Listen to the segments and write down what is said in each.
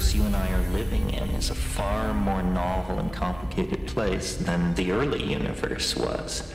universe you and I are living in is a far more novel and complicated place than the early universe was.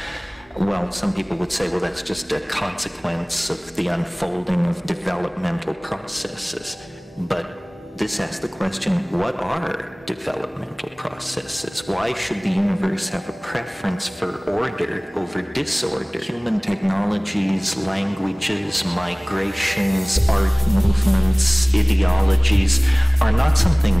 Well, some people would say, well, that's just a consequence of the unfolding of developmental processes. But this asks the question, what are developmental processes? Why should the universe have a preference for order over disorder? Human technologies, languages, migrations, art movements, ideologies are not something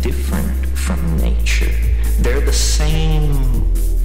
different from nature. They're the same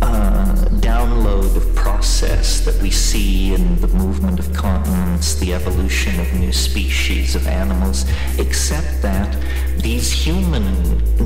uh, download of process that we see in the movement of continents, the evolution of new species of animals, except that these human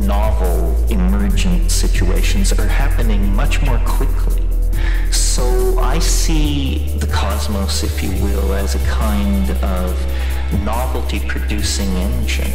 novel emergent situations are happening much more quickly. So I see the cosmos, if you will, as a kind of novelty producing engine,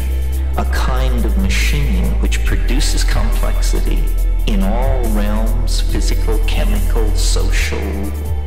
a kind of machine which produces complexity in all realms, physical, chemical, social,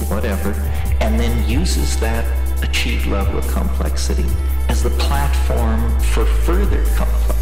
whatever, and then uses that achieved level of complexity as the platform for further complexity.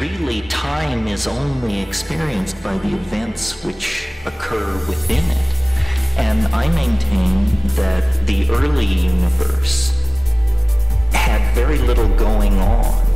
Really, time is only experienced by the events which occur within it. And I maintain that the early universe had very little going on,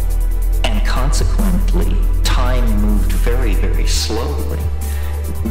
and consequently, time moved very, very slowly.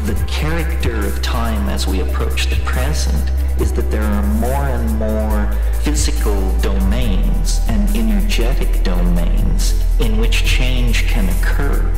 The character of time as we approach the present is that there are more and more physical domains and energetic domains in which change can occur.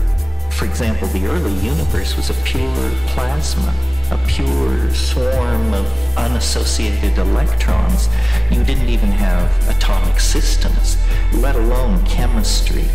For example, the early universe was a pure plasma, a pure swarm of unassociated electrons. You didn't even have atomic systems, let alone chemistry,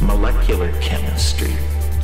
molecular chemistry,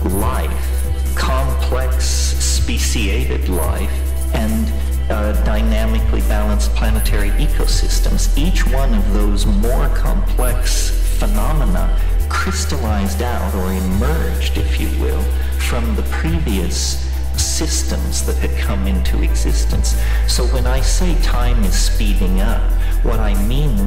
life, complex speciated life, and uh, dynamically balanced planetary ecosystems. Each one of those more complex phenomena crystallized out or emerged, if you will, from the previous systems that had come into existence. So when I say time is speeding up, what I mean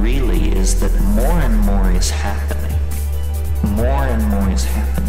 really is that more and more is happening more and more is happening.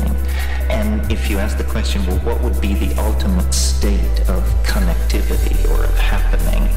And if you ask the question, well, what would be the ultimate state of connectivity or of happening?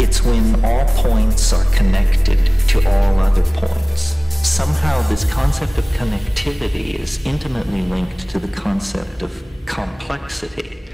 It's when all points are connected to all other points. Somehow this concept of connectivity is intimately linked to the concept of complexity.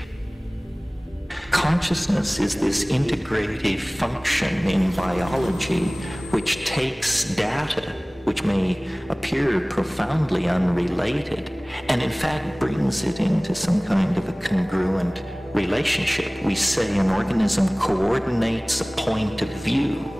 Consciousness is this integrative function in biology which takes data which may appear profoundly unrelated, and in fact brings it into some kind of a congruent relationship. We say an organism coordinates a point of view.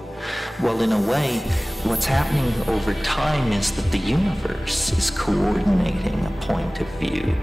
Well, in a way, what's happening over time is that the universe is coordinating a point of view.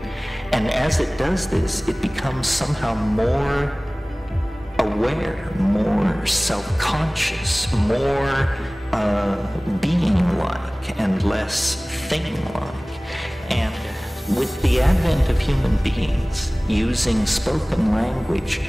And as it does this, it becomes somehow more aware, more self-conscious, more uh, being-like and less thing-like. And with the advent of human beings using spoken language,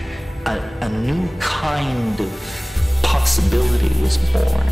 a, a new kind of possibility was born.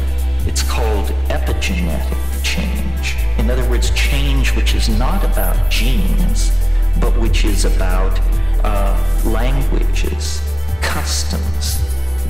It's called epigenetic change. In other words, change which is not about genes, but which is about uh, languages, customs,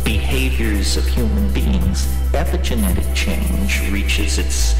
behaviors of human beings, epigenetic change reaches its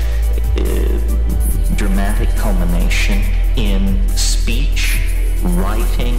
uh, dramatic culmination in speech, writing,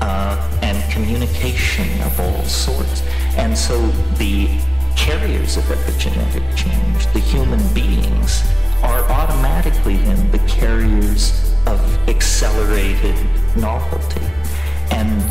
uh, and communication of all sorts. And so the carriers of epigenetic change, the human beings, are automatically then the carriers of accelerated novelty.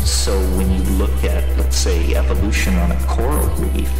So when you look at, let's say, evolution on a coral reef,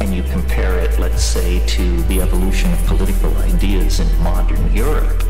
and you compare it, let's say, to the evolution of political ideas in modern Europe,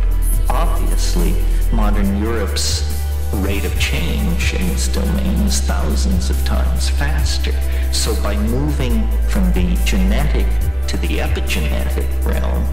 obviously modern Europe's rate of change in its domain is thousands of times faster. So by moving from the genetic to the epigenetic realm,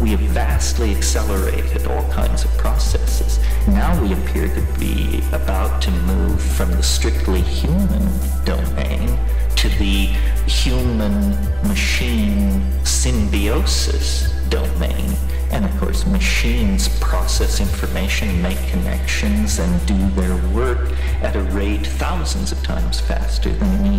we have vastly accelerated all kinds of processes. Now we appear to be about to move from the strictly human domain to the human-machine symbiosis domain. And And of course, machines process information, make connections, and do their work at a rate thousands of times faster than any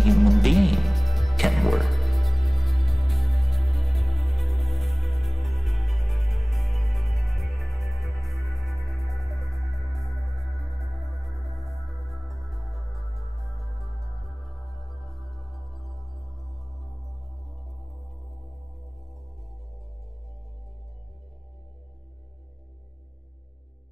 human being can work.